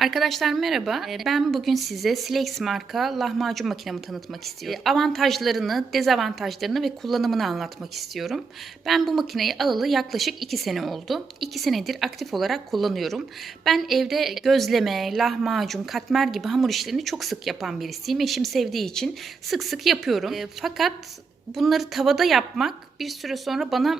Arkadaşlar merhaba. Ee, Ben bugün size Silex marka lahmacun makinemi tanıtmak istiyorum. Ee, Avantajlarını, dezavantajlarını ve kullanımını anlatmak istiyorum. Ben bu makineyi alalı yaklaşık 2 sene oldu. 2 senedir aktif olarak kullanıyorum. Ben evde gözleme, lahmacun, katmer gibi hamur işlerini çok sık yapan birisiyim. Eşim sevdiği için sık sık yapıyorum. Ee, Fakat bunları tavada yapmak bir süre sonra bana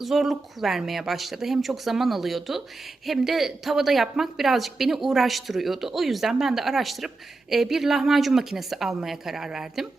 zorluk vermeye başladı. Hem çok zaman alıyordu hem de tavada yapmak birazcık beni uğraştırıyordu. O yüzden ben de araştırıp e, bir lahmacun makinesi almaya karar verdim.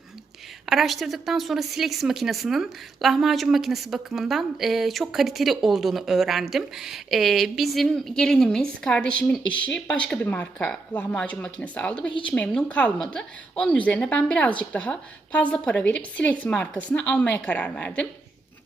Araştırdıktan sonra Silex makinesinin lahmacun makinesi bakımından e, çok kaliteli olduğunu öğrendim. E, bizim gelinimiz, kardeşimin eşi başka bir marka lahmacun makinesi aldı ve hiç memnun kalmadı. Onun üzerine ben birazcık daha fazla para verip Silex markasını almaya karar verdim.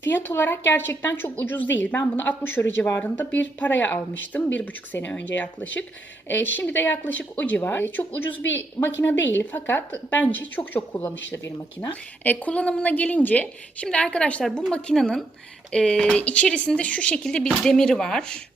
Fiyat olarak gerçekten çok ucuz değil. Ben bunu 60 euro civarında bir paraya almıştım. Bir buçuk sene önce yaklaşık. Ee, şimdi de yaklaşık o civar. Ee, çok ucuz bir makine değil fakat bence çok çok kullanışlı bir makine. Ee, kullanımına gelince şimdi arkadaşlar bu makinenin e, içerisinde şu şekilde bir demiri var.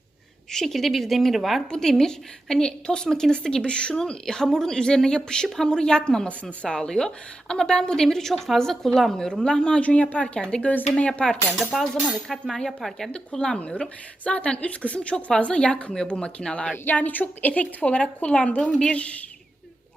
Şu şekilde bir demir var. Bu demir hani tost makinesi gibi şunun hamurun üzerine yapışıp hamuru yakmamasını sağlıyor. Ama ben bu demiri çok fazla kullanmıyorum. Lahmacun yaparken de, gözleme yaparken de, bazlama ve katmer yaparken de kullanmıyorum. Zaten üst kısım çok fazla yakmıyor bu makineler. Yani çok efektif olarak kullandığım bir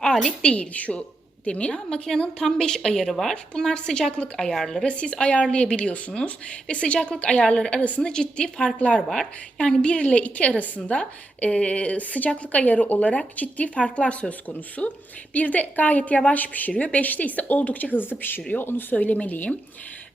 alet değil şu demir. Makinenin tam 5 ayarı var. Bunlar sıcaklık ayarları. Siz ayarlayabiliyorsunuz ve sıcaklık ayarları arasında ciddi farklar var. Yani 1 ile 2 arasında e, sıcaklık ayarı olarak ciddi farklar söz konusu. Bir de gayet yavaş pişiriyor. 5'te ise oldukça hızlı pişiriyor. Onu söylemeliyim.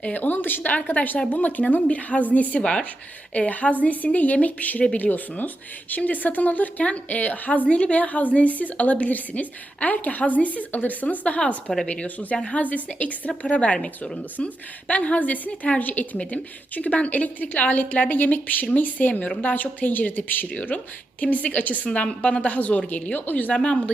Ee, onun dışında arkadaşlar bu makinenin bir haznesi var. Ee, haznesinde yemek pişirebiliyorsunuz. Şimdi satın alırken e, hazneli veya haznesiz alabilirsiniz. Eğer ki haznesiz alırsanız daha az para veriyorsunuz. Yani haznesine ekstra para vermek zorundasınız. Ben haznesini tercih etmedim. Çünkü ben elektrikli aletlerde yemek pişirmeyi sevmiyorum. Daha çok tencerede pişiriyorum temizlik açısından bana daha zor geliyor. O yüzden ben burada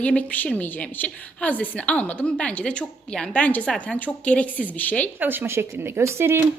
yemek pişirmeyeceğim için haznesini almadım. Bence de çok yani bence zaten çok gereksiz bir şey. Çalışma şeklini de göstereyim.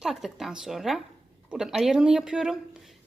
Taktıktan sonra buradan ayarını yapıyorum.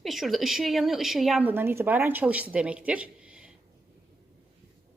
Ve şurada ışığı yanıyor. Işığı yandığından itibaren çalıştı demektir.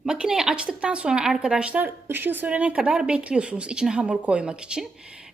Makineyi açtıktan sonra arkadaşlar ışığı sönene kadar bekliyorsunuz içine hamur koymak için.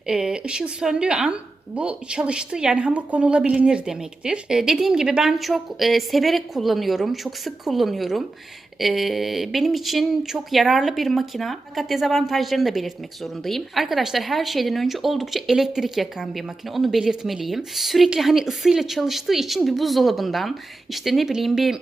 Ee, söndüğü an bu çalıştı yani hamur konulabilir demektir. Ee, dediğim gibi ben çok e, severek kullanıyorum, çok sık kullanıyorum. Ee, benim için çok yararlı bir makina. Fakat dezavantajlarını da belirtmek zorundayım. Arkadaşlar her şeyden önce oldukça elektrik yakan bir makine. Onu belirtmeliyim. Sürekli hani ısıyla çalıştığı için bir buzdolabından işte ne bileyim bir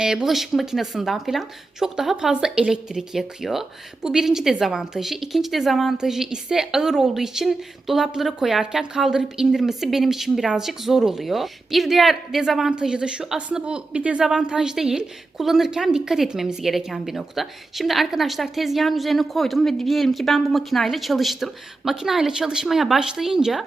e, bulaşık makinesinden falan çok daha fazla elektrik yakıyor. Bu birinci dezavantajı. İkinci dezavantajı ise ağır olduğu için dolaplara koyarken kaldırıp indirmesi benim için birazcık zor oluyor. Bir diğer dezavantajı da şu. Aslında bu bir dezavantaj değil. Kullanırken dikkat etmemiz gereken bir nokta. Şimdi arkadaşlar tezgahın üzerine koydum ve diyelim ki ben bu makinayla çalıştım. Makinayla çalışmaya başlayınca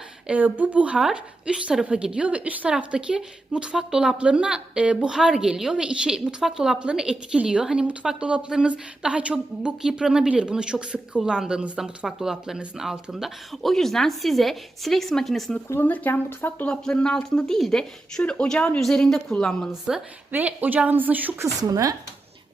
e, bu buhar üst tarafa gidiyor ve üst taraftaki mutfak dolaplarına e, buhar geliyor ve içi mutfak dolaplarını etkiliyor. Hani mutfak dolaplarınız daha çok yıpranabilir. Bunu çok sık kullandığınızda mutfak dolaplarınızın altında. O yüzden size Silex makinesini kullanırken mutfak dolaplarının altında değil de şöyle ocağın üzerinde kullanmanızı ve ocağınızın şu kısmını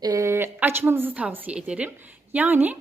e, açmanızı tavsiye ederim. Yani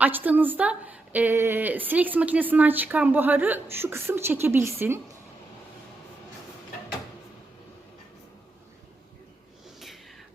açtığınızda e, Silex makinesinden çıkan buharı şu kısım çekebilsin.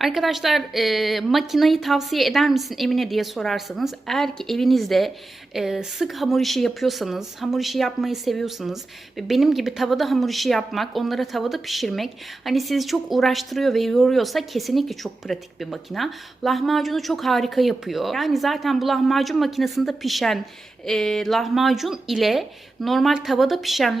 Arkadaşlar e, makinayı tavsiye eder misin Emine diye sorarsanız eğer ki evinizde e, sık hamur işi yapıyorsanız, hamur işi yapmayı seviyorsanız ve benim gibi tavada hamur işi yapmak, onlara tavada pişirmek hani sizi çok uğraştırıyor ve yoruyorsa kesinlikle çok pratik bir makina. Lahmacunu çok harika yapıyor. Yani zaten bu lahmacun makinesinde pişen e, lahmacun ile normal tavada pişen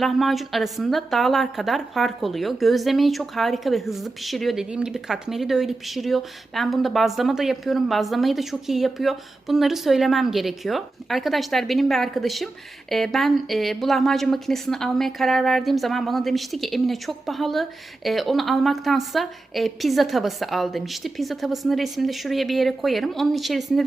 lahmacun arasında dağlar kadar fark oluyor. Gözlemeyi çok harika ve hızlı pişiriyor. Dediğim gibi katmeri de öyle pişiriyor pişiriyor. Ben bunda bazlama da yapıyorum. Bazlamayı da çok iyi yapıyor. Bunları söylemem gerekiyor. Arkadaşlar benim bir arkadaşım e, ben e, bu lahmacun makinesini almaya karar verdiğim zaman bana demişti ki Emine çok pahalı. E, onu almaktansa e, pizza tavası al demişti. Pizza tavasını resimde şuraya bir yere koyarım. Onun içerisinde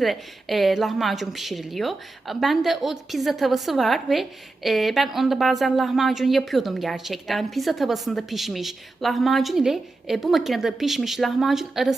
de e, lahmacun pişiriliyor. Ben de o pizza tavası var ve e, ben onda bazen lahmacun yapıyordum gerçekten. Pizza tavasında pişmiş lahmacun ile e, bu makinede pişmiş lahmacun arasında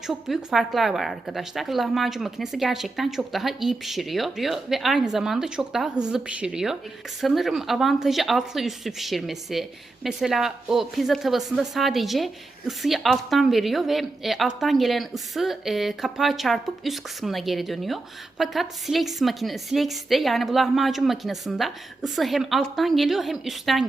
çok büyük farklar var arkadaşlar. Lahmacun makinesi gerçekten çok daha iyi pişiriyor ve aynı zamanda çok daha hızlı pişiriyor. Sanırım avantajı altlı üstü pişirmesi. Mesela o pizza tavasında sadece ısıyı alttan veriyor ve e, alttan gelen ısı e, kapağı çarpıp üst kısmına geri dönüyor. Fakat Silex makine Silex'te yani bu lahmacun makinesinde ısı hem alttan geliyor hem üstten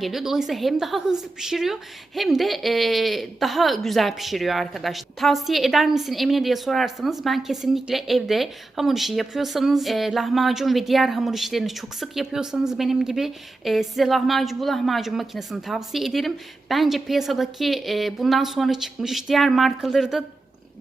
geliyor. Dolayısıyla hem daha hızlı pişiriyor hem de e, daha güzel pişiriyor arkadaşlar. Tavsiye eder misin Emine diye sorarsanız ben kesinlikle evde hamur işi yapıyorsanız e, lahmacun ve diğer hamur işlerini çok sık yapıyorsanız benim gibi e, size lahmacun bu lahmacun makinesini tavsiye ederim. Bence piyasadaki e, bundan sonra çıkmış diğer markaları da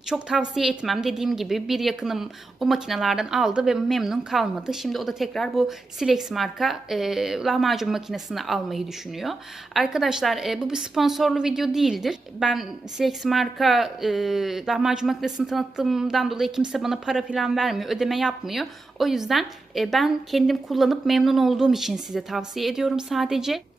çok tavsiye etmem. Dediğim gibi bir yakınım o makinelerden aldı ve memnun kalmadı. Şimdi o da tekrar bu Silex marka e, lahmacun makinesini almayı düşünüyor. Arkadaşlar e, bu bir sponsorlu video değildir. Ben Silex marka e, lahmacun makinesini tanıttığımdan dolayı kimse bana para falan vermiyor. Ödeme yapmıyor. O yüzden e, ben kendim kullanıp memnun olduğum için size tavsiye ediyorum sadece.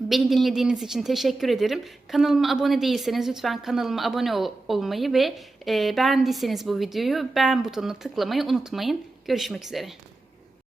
Beni dinlediğiniz için teşekkür ederim. Kanalıma abone değilseniz lütfen kanalıma abone ol- olmayı ve e, beğendiyseniz bu videoyu beğen butonuna tıklamayı unutmayın. Görüşmek üzere.